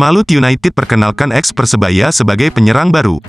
Malut United perkenalkan ex Persebaya sebagai penyerang baru.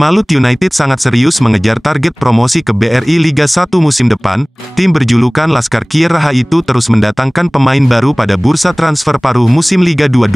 Malut United sangat serius mengejar target promosi ke BRI Liga 1 musim depan. Tim berjulukan Laskar Kier Raha itu terus mendatangkan pemain baru pada bursa transfer paruh musim Liga 2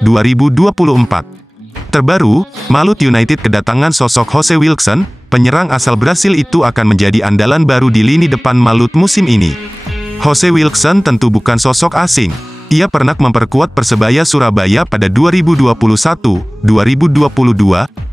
2023-2024. Terbaru, Malut United kedatangan sosok Jose Wilson, penyerang asal Brasil itu akan menjadi andalan baru di lini depan Malut musim ini. Jose Wilson tentu bukan sosok asing. Ia pernah memperkuat Persebaya Surabaya pada 2021-2022,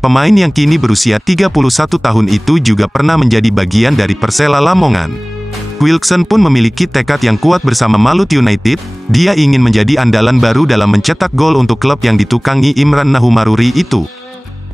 pemain yang kini berusia 31 tahun itu juga pernah menjadi bagian dari Persela Lamongan. Wilson pun memiliki tekad yang kuat bersama Malut United, dia ingin menjadi andalan baru dalam mencetak gol untuk klub yang ditukangi Imran Nahumaruri itu.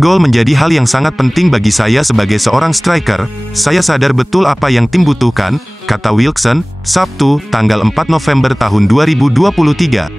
Gol menjadi hal yang sangat penting bagi saya sebagai seorang striker, saya sadar betul apa yang tim butuhkan, kata Wilson, Sabtu, tanggal 4 November tahun 2023.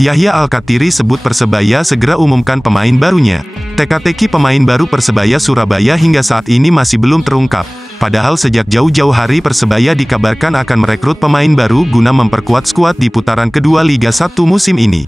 Yahya Al-Katiri sebut Persebaya segera umumkan pemain barunya. Teka-teki pemain baru Persebaya Surabaya hingga saat ini masih belum terungkap. Padahal sejak jauh-jauh hari Persebaya dikabarkan akan merekrut pemain baru guna memperkuat skuad di putaran kedua Liga 1 musim ini.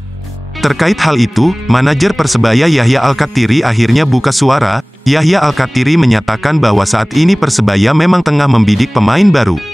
Terkait hal itu, manajer Persebaya Yahya Al-Katiri akhirnya buka suara, Yahya Al-Katiri menyatakan bahwa saat ini Persebaya memang tengah membidik pemain baru.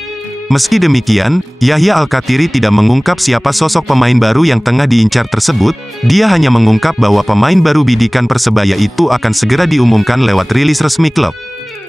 Meski demikian, Yahya Al-Katiri tidak mengungkap siapa sosok pemain baru yang tengah diincar tersebut, dia hanya mengungkap bahwa pemain baru bidikan Persebaya itu akan segera diumumkan lewat rilis resmi klub.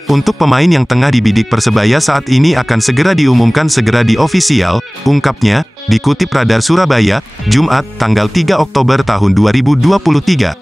Untuk pemain yang tengah dibidik Persebaya saat ini akan segera diumumkan segera di ofisial, ungkapnya, dikutip Radar Surabaya, Jumat, tanggal 3 Oktober tahun 2023.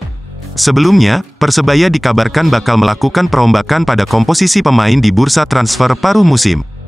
Sebelumnya, Persebaya dikabarkan bakal melakukan perombakan pada komposisi pemain di bursa transfer paruh musim.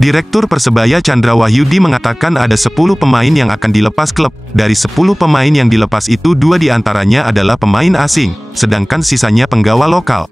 Direktur Persebaya Chandra Wahyudi mengatakan ada 10 pemain yang akan dilepas klub. Dari 10 pemain yang dilepas itu dua di antaranya adalah pemain asing, sedangkan sisanya penggawa lokal.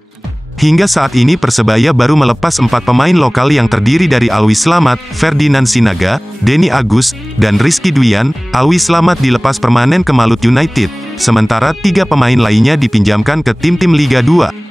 Hingga saat ini Persebaya baru melepas empat pemain lokal yang terdiri dari Alwi Slamet, Ferdinand Sinaga, Denny Agus, dan Rizky Duyan. Alwi Slamet dilepas permanen ke Malut United, sementara tiga pemain lainnya dipinjamkan ke tim-tim Liga 2.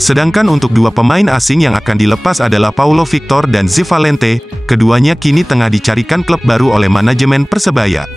Sedangkan untuk dua pemain asing yang akan dilepas adalah Paulo Victor dan Zivalente, keduanya kini tengah dicarikan klub baru oleh manajemen Persebaya.